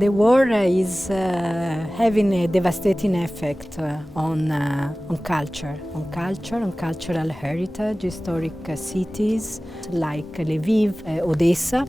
The war is uh, having a devastating effect uh, on, uh, on culture, on culture, on cultural heritage, historic uh, cities like Lviv, uh, Odessa,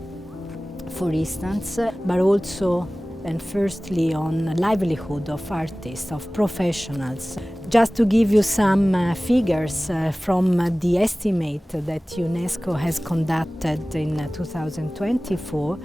for instance, but also and firstly on livelihood of artists, of professionals. Just to give you some uh, figures from the estimate that UNESCO has conducted in uh, 2024,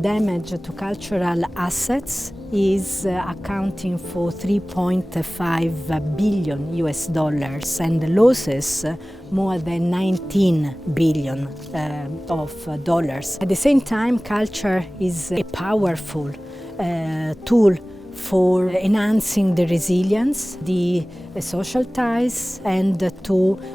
damage to cultural assets is uh, accounting for 3.5 billion US dollars and losses uh, more than 19 billion uh, of uh, dollars. At the same time, culture is a powerful uh, tool for enhancing the resilience, the social ties, and to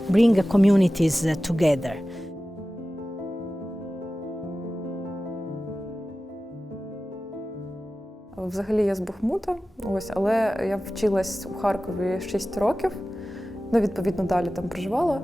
bring communities together. Взагалі я з Бахмута, ось, але я вчилась у Харкові 6 років, ну, відповідно, далі там проживала.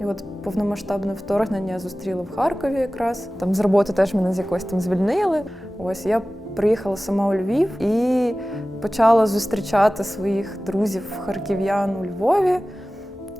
І от повномасштабне вторгнення зустріла в Харкові якраз. Там з роботи теж мене з якось там звільнили. Ось я приїхала сама у Львів і почала зустрічати своїх друзів харків'ян у Львові,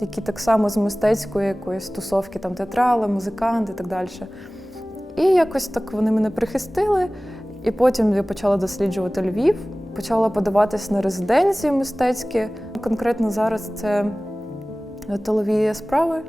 які так само з мистецької якоїсь тусовки, там театрали, музиканти і так далі. І якось так вони мене прихистили. І потім я почала досліджувати Львів, почала подаватись на резиденції мистецькі. Конкретно зараз це тилові справи.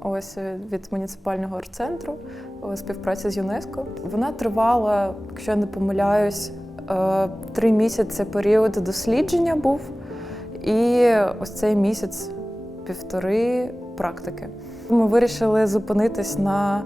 Ось е, від муніципального арт-центру, е, співпраця з ЮНЕСКО. Вона тривала, якщо я не помиляюсь, е, три місяці період дослідження був, і ось цей місяць півтори практики. Ми вирішили зупинитись на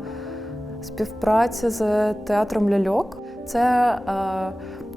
співпраці з театром ляльок. Це е,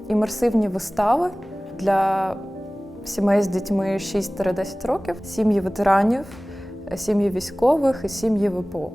імерсивні вистави для сімей з дітьми 6-10 років, сім'ї ветеранів, сім'ї військових і сім'ї ВПО.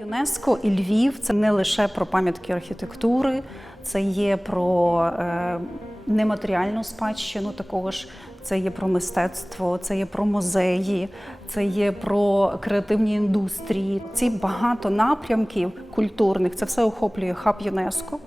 ЮНЕСКО і Львів це не лише про пам'ятки архітектури, це є про е, нематеріальну спадщину також. Це є про мистецтво, це є про музеї, це є про креативні індустрії. Ці багато напрямків культурних це все охоплює хаб ЮНЕСКО.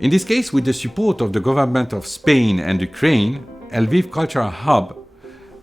In this case, with the support of the government of Spain and Ukraine, Lviv Cultural Hub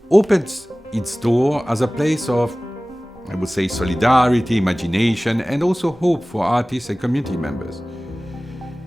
opens its door as a place of, I would say, solidarity, imagination, and also hope for artists and community members.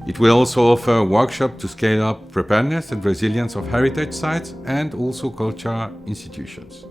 It will also offer workshops to scale up preparedness and resilience of heritage sites and also culture institutions.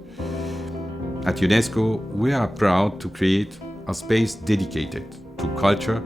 At UNESCO, we are proud to create a space dedicated to culture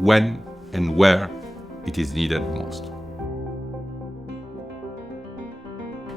when and where it is needed most.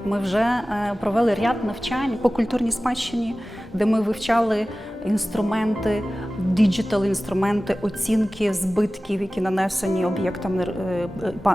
Ми вже е, провели ряд навчань по культурній спадщині, де ми вивчали інструменти, діджитал інструменти оцінки збитків, які нанесені об'єктам е,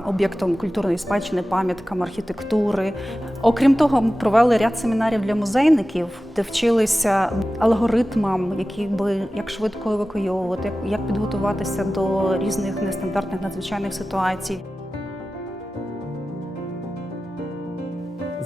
об'єктам культурної спадщини, пам'яткам архітектури. Окрім того, ми провели ряд семінарів для музейників, де вчилися алгоритмам, які би як швидко евакуйовувати, як підготуватися до різних нестандартних надзвичайних ситуацій.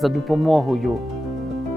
За допомогою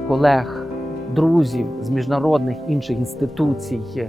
колег, друзів з міжнародних інших інституцій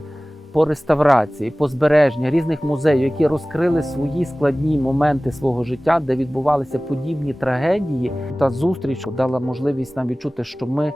по реставрації, по збереженню різних музеїв, які розкрили свої складні моменти свого життя, де відбувалися подібні трагедії. Та зустріч дала можливість нам відчути, що ми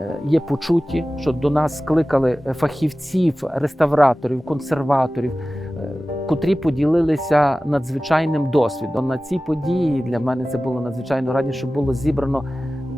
е, є почуті, що до нас скликали фахівців, реставраторів, консерваторів, е, котрі поділилися надзвичайним досвідом. На цій події для мене це було надзвичайно раді, що було зібрано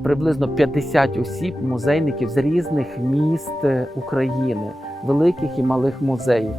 приблизно 50 осіб, музейників з різних міст е, України, великих і малих музеїв.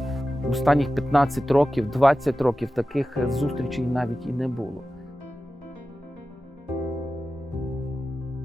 Останніх 15 років, 20 років таких е, зустрічей навіть і не було.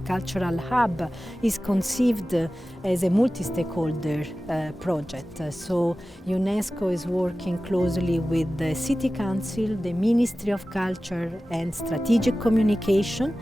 Cultural Hub is conceived as a multi-stakeholder uh, project. So UNESCO is working closely with the City Council, the Ministry of Culture and Strategic Communication,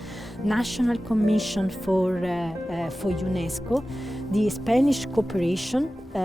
National Commission for, uh, uh, for UNESCO, the Spanish Cooperation, uh,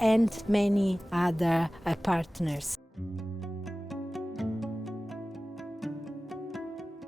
and many other uh, partners.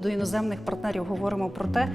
До іноземних партнерів говоримо про те,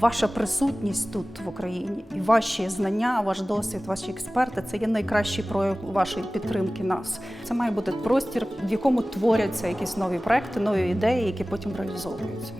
ваша присутність тут в Україні і ваші знання, ваш досвід, ваші експерти це є найкращий прояв вашої підтримки нас. Це має бути простір, в якому творяться якісь нові проекти, нові ідеї, які потім реалізовуються.